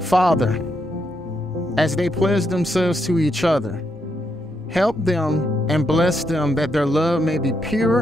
Father, as they pledge themselves to each other, help them and bless them that their love may be pure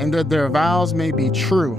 and that their vows may be true.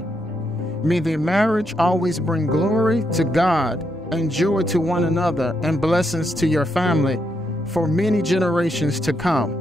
May their marriage always bring glory to God and joy to one another and blessings to your family for many generations to come.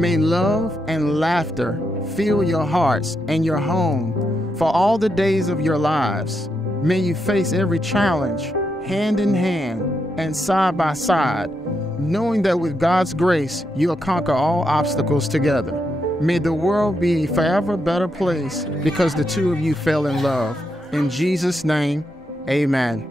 May love and laughter fill your hearts and your home for all the days of your lives. May you face every challenge hand in hand and side by side, knowing that with God's grace, you'll conquer all obstacles together. May the world be a forever better place because the two of you fell in love. In Jesus' name, amen.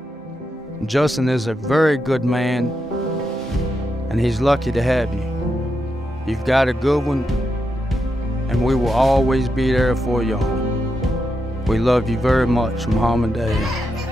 Justin is a very good man, and he's lucky to have you. You've got a good one, and we will always be there for y'all. We love you very much, Mom and Dad.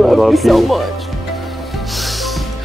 love, love you so much.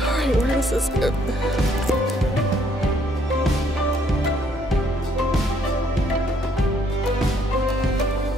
Alright, where does this go?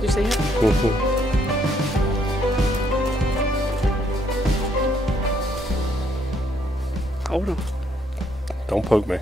You see it? Mhm. Hold on. Don't poke me.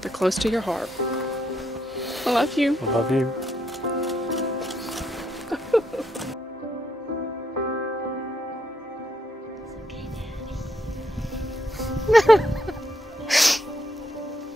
They're close to your heart. I love you. I love you.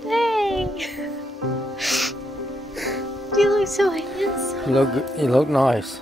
Dang. you look so handsome. You look, you look nice.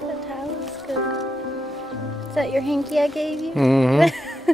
That towel looks good. Is that your hanky I gave you? Mm-hmm.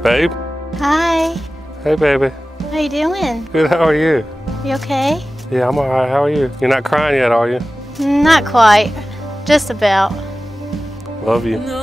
Babe? Hi. Hey, baby. How you doing? Good, how are you? You okay? Yeah, I'm alright. How are you? You're not crying yet, are you? Not quite. Just about. Love you. Love you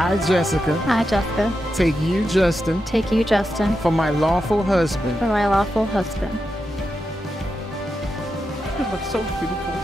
I, Jessica, I, Jessica. take you, Justin, Take you, Justin, for my lawful husband. for my lawful husband. You look so beautiful.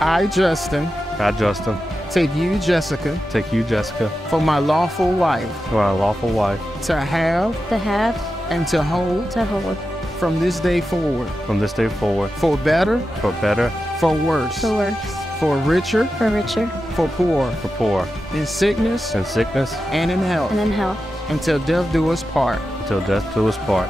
I, Justin, I, Justin. take you, Jessica, Take you, Jessica, for my lawful wife, for my lawful wife. to have To have, and to hold to hold, from this day forward, From this day forward, for better, for better, for worse, for worse, for richer, for richer, for poor, for poor, in sickness in sickness, and in health, and in health. until death do us part. until death do us part.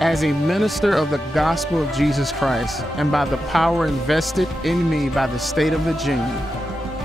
As a minister of the gospel of Jesus Christ, and by the power invested in me by the state of Virginia,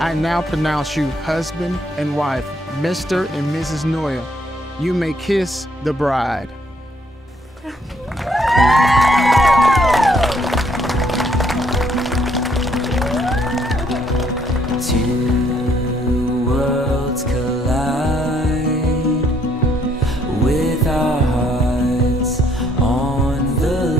I now pronounce you husband and wife, Mr. and Mrs. Noyle. You may kiss the bride.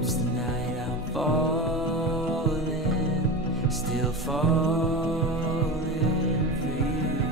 Arms tonight. I'm falling, still falling for you.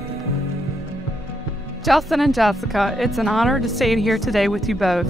Justin and Jessica, it's an honor to stand here today with you both.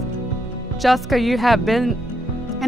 Jessica, you have been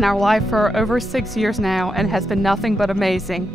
in our life for over six years now and has been nothing but amazing.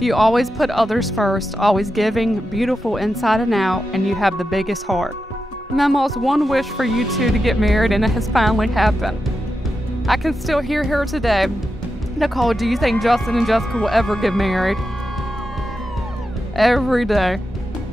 You always put others first, always giving, beautiful inside and out, and you have the biggest heart. Mama's one wish for you two to get married, and it has finally happened. I can still hear her today. Nicole, do you think Justin and Jessica will ever get married? Every day.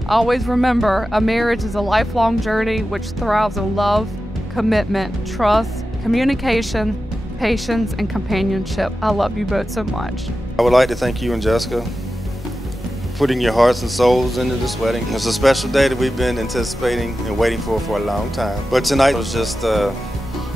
Always remember a marriage is a lifelong journey which thrives on love, commitment, trust, communication, patience, and companionship. I love you both so much. I would like to thank you and Jessica for putting your hearts and souls into this wedding. It's a special day that we've been anticipating and waiting for for a long time. But tonight was just uh,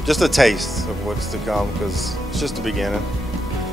just a taste of what's to come because it's just the beginning.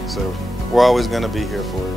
So we're always going to be here for you.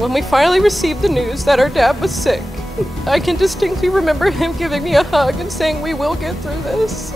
When we finally received the news that our dad was sick, I can distinctly remember him giving me a hug and saying, We will get through this.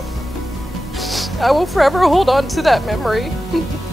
I will forever hold on to that memory,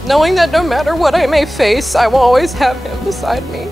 knowing that no matter what I may face, I will always have him beside me.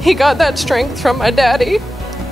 He got that strength from my daddy.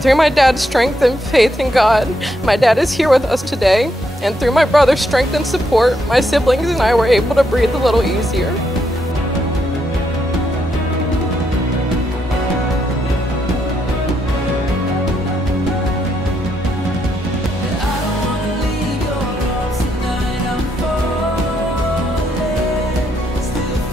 Through my dad's strength and faith in God, my dad is here with us today. And through my brother's strength and support, my siblings and I were able to breathe a little easier.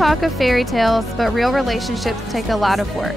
Talk of fairy tales, but real relationships take a lot of work.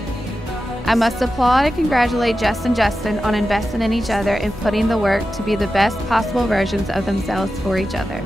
I must applaud and congratulate Jess and Justin on investing in each other and putting the work to be the best possible versions of themselves for each other.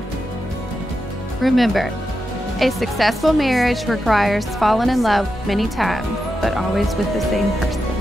Remember, a successful marriage requires falling in love many times, but always with the same person.